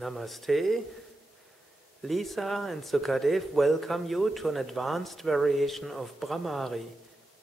Namaste. Lisa and Sukadev welcome you to an advanced variation of Bhramari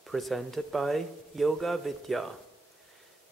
presented by Yoga Vidya.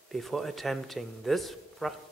Before attempting this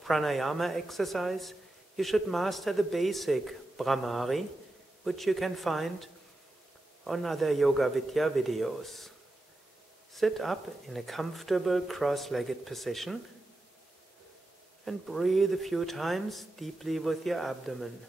pranayama exercise, you should master the basic Bhramari, which you can find on other Yoga Vidya videos. Sit up in a comfortable cross legged position and breathe a few times deeply with your abdomen,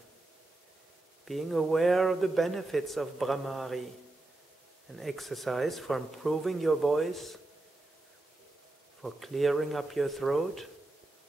being aware of the benefits of Bhramari, an exercise for improving your voice, for clearing up your throat,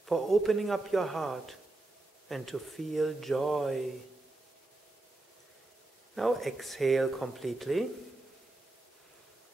for opening up your heart, and to feel joy. Now exhale completely.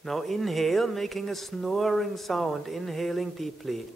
Now inhale, making a snoring sound, inhaling deeply.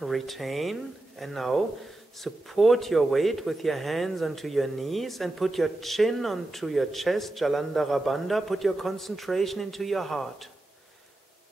Retain, and now support your weight with your hands onto your knees and put your chin onto your chest, Jalandhara Bandha, put your concentration into your heart.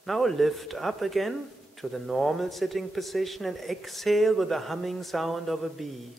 Now lift up again to the normal sitting position and exhale with the humming sound of a bee.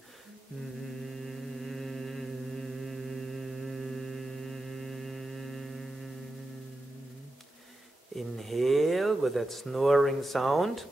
Inhale with that snoring sound.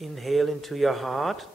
Inhale into your heart.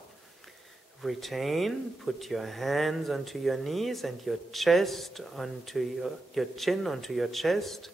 Retain. Put your hands onto your knees and your chest onto your, your chin onto your chest.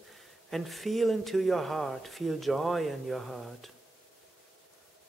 And feel into your heart. Feel joy in your heart.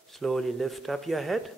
Slowly lift up your head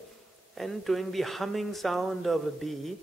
and doing the humming sound of a bee.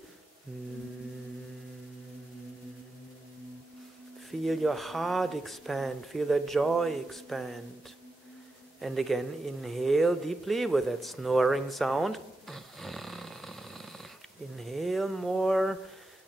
Feel your heart expand. Feel that joy expand. And again, inhale deeply with that snoring sound. Inhale more,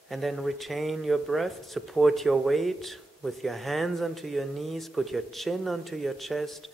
and then retain your breath. Support your weight with your hands onto your knees. Put your chin onto your chest.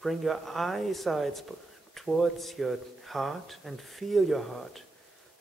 Bring your eyesides towards your heart and feel your heart.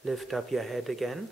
Lift up your head again.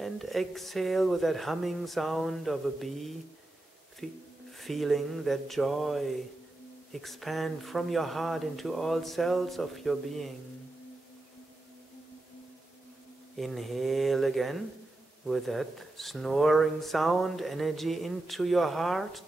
And exhale with that humming sound of a bee, feeling that joy expand from your heart into all cells of your being. Inhale again with that snoring sound, energy into your heart.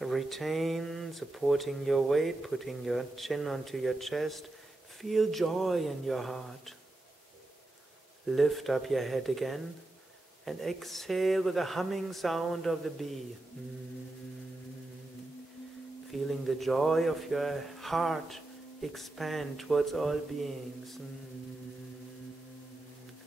Retain, supporting your weight, putting your chin onto your chest. Feel joy in your heart. Lift up your head again and exhale with the humming sound of the bee. Mm feeling the joy of your heart expand towards all beings. Mm.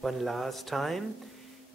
One last time.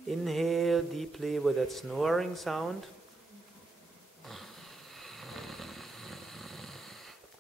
Inhale deeply with that snoring sound.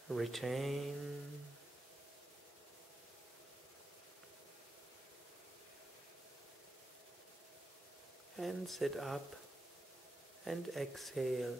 Retain. And sit up and exhale.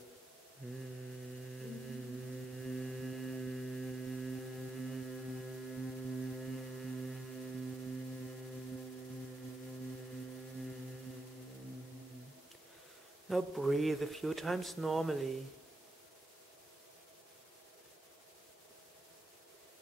Now breathe a few times normally.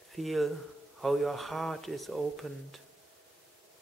Feel how your heart is opened.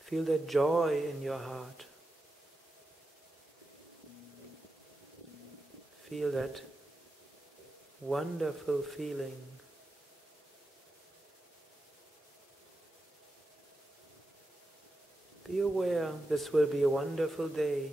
Feel the joy in your heart. Feel that wonderful feeling. Be aware this will be a wonderful day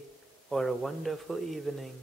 or a wonderful evening,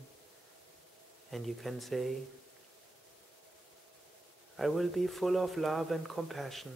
and you can say, I will be full of love and compassion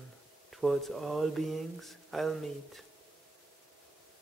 towards all beings I'll meet,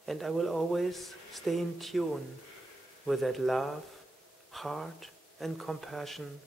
and I will always stay in tune with that love, heart, and compassion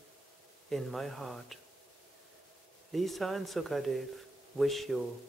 in my heart. Lisa and Sukadev wish you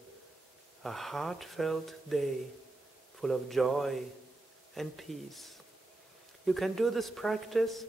a heartfelt day full of joy and peace. You can do this practice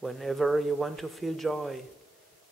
whenever you want to feel joy.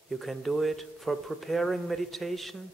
You can do it for preparing meditation.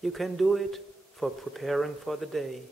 You can do it for preparing for the day.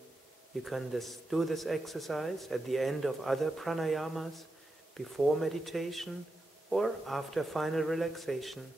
You can this, do this exercise at the end of other pranayamas, before meditation, or after final relaxation.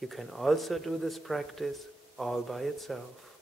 You can also do this practice all by itself.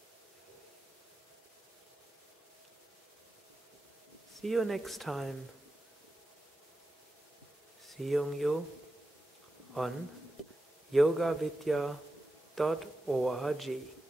See you next time. Seeing you on yogavidya.org.